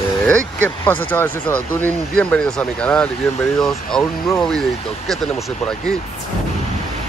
Eh, ¿Qué pasa chavales? Soy Tuning, bienvenidos a mi canal y bienvenidos a un nuevo videito. ¿Qué tenemos hoy por aquí?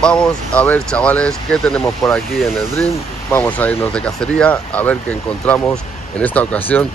Vamos a ver chavales qué tenemos por aquí en el Dream. Vamos a irnos de cacería a ver qué encontramos en esta ocasión.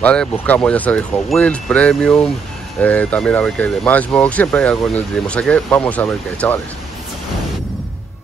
¿Vale? Buscamos ya sabéis Hot Wheels, Premium, eh, también a ver qué hay de Matchbox, siempre hay algo en el Dream, o sea que vamos a ver qué hay chavales.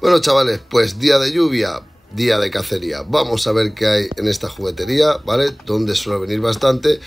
Bueno chavales, pues día de lluvia, día de cacería. Vamos a ver qué hay en esta juguetería, ¿vale? Donde suele venir bastante.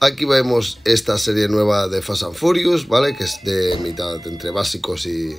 Aquí vemos esta serie nueva de Fast and Furious, ¿vale? Que es de mitad entre básicos y,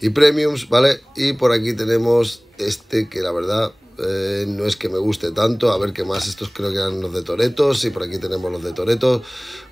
y premiums, ¿vale? Y por aquí tenemos este que la verdad eh, no es que me guste tanto, a ver qué más, estos creo que eran los de Toretos, y por aquí tenemos los de Toretos,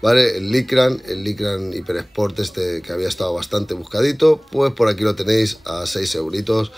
¿vale? El Licran, el Licran Hyper Sport este que había estado bastante buscadito, pues por aquí lo tenéis a 6 euritos,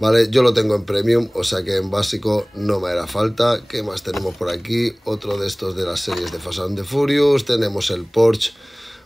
¿vale? Yo lo tengo en premium, o sea que en básico no me hará falta. ¿Qué más tenemos por aquí? Otro de estos de las series de Fast and Furious, tenemos el Porsche,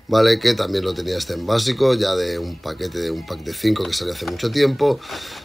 ¿vale? Que también lo tenía este en básico, ya de un paquete de un pack de 5 que salió hace mucho tiempo.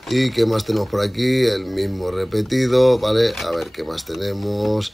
¿Y qué más tenemos por aquí? El mismo repetido, ¿vale? A ver qué más tenemos.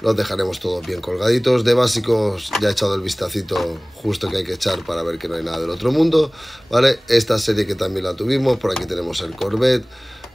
Los dejaremos todos bien colgaditos. De básicos ya he echado el vistacito justo que hay que echar para ver que no hay nada del otro mundo, ¿vale? Esta serie que también la tuvimos, por aquí tenemos el Corvette.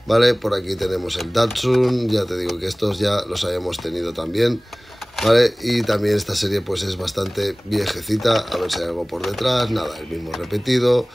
¿Vale? Por aquí tenemos el Datsun, ya te digo que estos ya los habíamos tenido también. ¿Vale? Y también esta serie pues es bastante viejecita, a ver si hay algo por detrás, nada, el mismo repetido.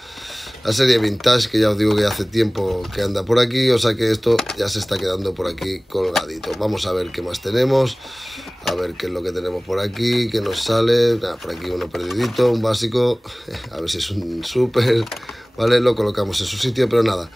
La serie Vintage, que ya os digo que hace tiempo que anda por aquí, o sea que esto ya se está quedando por aquí colgadito. Vamos a ver qué más tenemos, a ver qué es lo que tenemos por aquí, qué nos sale. Por aquí uno perdidito, un básico, a ver si es un super, ¿vale? Lo colocamos en su sitio, pero nada.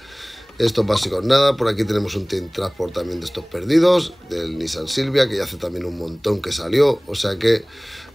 Estos básicos nada, por aquí tenemos un Team Transport también de estos perdidos, del Nissan Silvia, que ya hace también un montón que salió, o sea que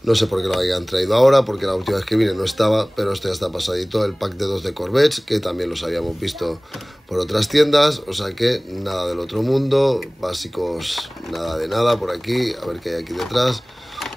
no sé por qué lo hayan traído ahora, porque la última vez que vine no estaba, pero esto ya está pasadito, el pack de dos de Corvettes, que también los habíamos visto por otras tiendas, o sea que nada del otro mundo, básicos nada de nada por aquí, a ver qué hay aquí detrás.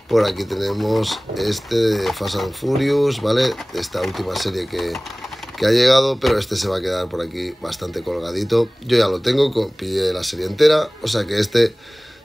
Por aquí tenemos este de Fast and Furious, ¿vale? Esta última serie que, que ha llegado, pero este se va a quedar por aquí bastante colgadito. Yo ya lo tengo, pillé la serie entera, o sea que este,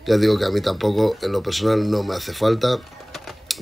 ya digo que a mí tampoco, en lo personal, no me hace falta.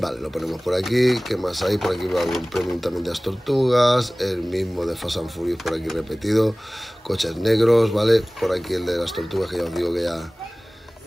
Vale, lo ponemos por aquí. ¿Qué más hay? Por aquí va un premium también de las tortugas. El mismo de Fast and Furious por aquí repetido. Coches negros, ¿vale? Por aquí el de las tortugas que ya os digo que ya,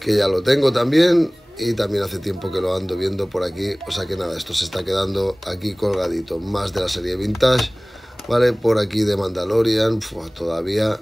que ya lo tengo también. Y también hace tiempo que lo ando viendo por aquí. O sea que nada, esto se está quedando aquí colgadito. Más de la serie Vintage. ¿Vale? Por aquí de Mandalorian, todavía,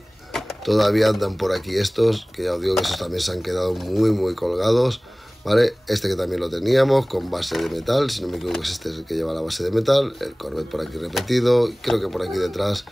todavía andan por aquí estos, que ya os digo que esos también se han quedado muy, muy colgados, ¿vale? Este que también lo teníamos, con base de metal, si no me equivoco es este el que lleva la base de metal, el Corvette por aquí repetido, creo que por aquí detrás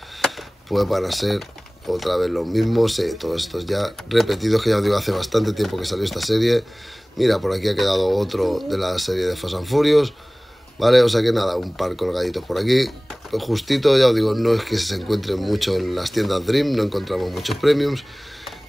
pues van a ser otra vez los mismos, todos estos ya repetidos, que ya os digo, hace bastante tiempo que salió esta serie, mira, por aquí ha quedado otro de la serie de Fast and Furious, ¿vale? O sea que nada, un par colgaditos por aquí, justito, ya os digo, no es que se encuentren mucho en las tiendas Dream, no encontramos muchos premiums.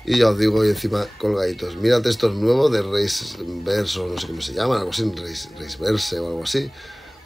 Y ya os digo, y encima colgaditos. Mirad estos nuevos de Race Verso, no sé cómo se llaman, algo así, Race, Race Verse o algo así.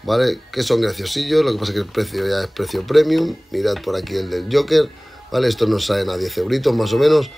¿Vale? Que son graciosillos, lo que pasa es que el precio ya es precio premium. Mirad por aquí el del Joker, ¿vale? Estos nos salen a 10 euritos más o menos.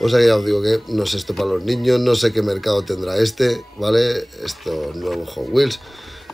O sea que ya os digo que no sé esto para los niños, no sé qué mercado tendrá este, ¿vale? Estos nuevos Hot Wheels.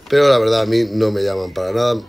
Pero la verdad a mí no me llaman para nada.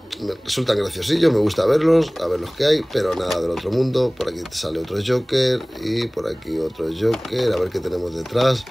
Resultan graciosillos, me gusta verlos, a ver los que hay, pero nada del otro mundo. Por aquí sale otro Joker y por aquí otro Joker. A ver qué tenemos detrás.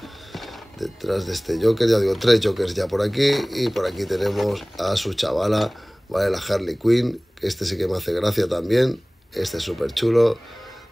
Detrás de este Joker, ya digo, tres Jokers ya por aquí. Y por aquí tenemos a su chavala, ¿vale? La Harley Quinn, que este sí que me hace gracia también. Este es súper chulo.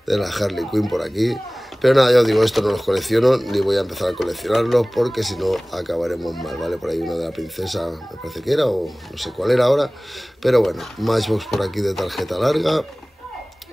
De la Harley Quinn por aquí. Pero nada, ya os digo, esto no los colecciono, ni voy a empezar a coleccionarlos porque si no acabaremos mal, ¿vale? Por ahí uno de la princesa, me parece que era, o no sé cuál era ahora. Pero bueno, Matchbox por aquí de tarjeta larga,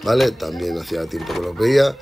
¿vale? También hacía tiempo que los veía.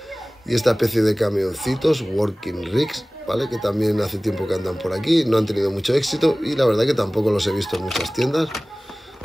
Y esta especie de camioncitos, Working Rigs, ¿vale? Que también hace tiempo que andan por aquí, no han tenido mucho éxito y la verdad que tampoco los he visto en muchas tiendas,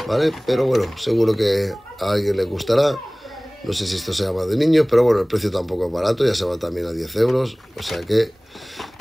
¿vale? Pero bueno, seguro que a alguien le gustará. No sé si esto se llama de niños, pero bueno, el precio tampoco es barato, ya se va también a 10 euros. O sea que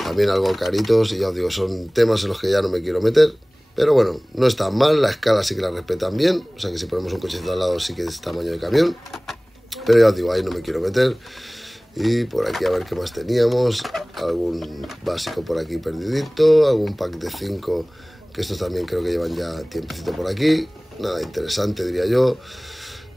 también algo caritos y ya os digo, son temas en los que ya no me quiero meter. Pero bueno, no está mal, la escala sí que la respetan bien. O sea que si ponemos un cochecito al lado sí que es tamaño de camión. Pero ya os digo, ahí no me quiero meter. Y por aquí a ver qué más teníamos. Algún básico por aquí perdidito. Algún pack de 5 que estos también creo que llevan ya tiempecito por aquí. Nada interesante, diría yo.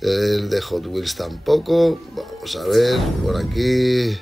El de Hot Wheels tampoco. Vamos a ver, por aquí.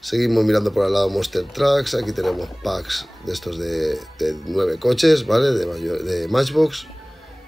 Seguimos mirando por al lado Monster Trucks. Aquí tenemos packs de estos de, nueve coches, ¿vale? De, de Matchbox.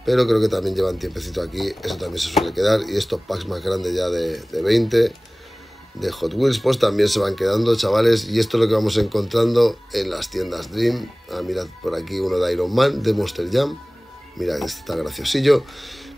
Pero creo que también llevan tiempecito aquí. Eso también se suele quedar. Y estos packs más grandes ya de, de 20 de Hot Wheels, pues también se van quedando, chavales. Y esto es lo que vamos encontrando en las tiendas Dream. Ah, mirad por aquí uno de Iron Man, de Monster Jam. Mirad, este está graciosillo.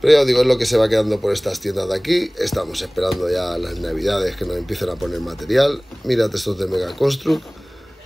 Pero ya os digo, es lo que se va quedando por estas tiendas de aquí. Estamos esperando ya las navidades que nos empiecen a poner material. Mirad estos de Mega Construct,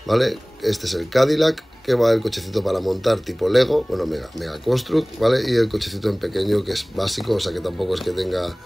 ¿vale? Este es el Cadillac, que va el cochecito para montar tipo Lego, bueno, Mega, Mega Construct, ¿vale? Y el cochecito en pequeño que es básico, o sea que tampoco es que tenga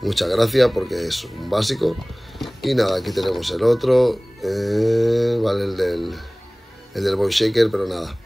mucha gracia porque es un básico. Y nada, aquí tenemos el otro, eh, vale, el del, el del Boy Shaker, pero nada.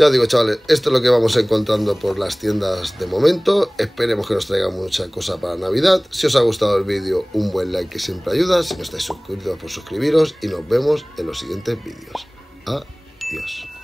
Ya os digo, chavales, esto es lo que vamos encontrando por las tiendas de momento. Esperemos que nos traiga mucha cosa para Navidad. Si os ha gustado el vídeo, un buen like que siempre ayuda. Si no estáis suscritos, pues suscribiros y nos vemos en los siguientes vídeos. Adiós.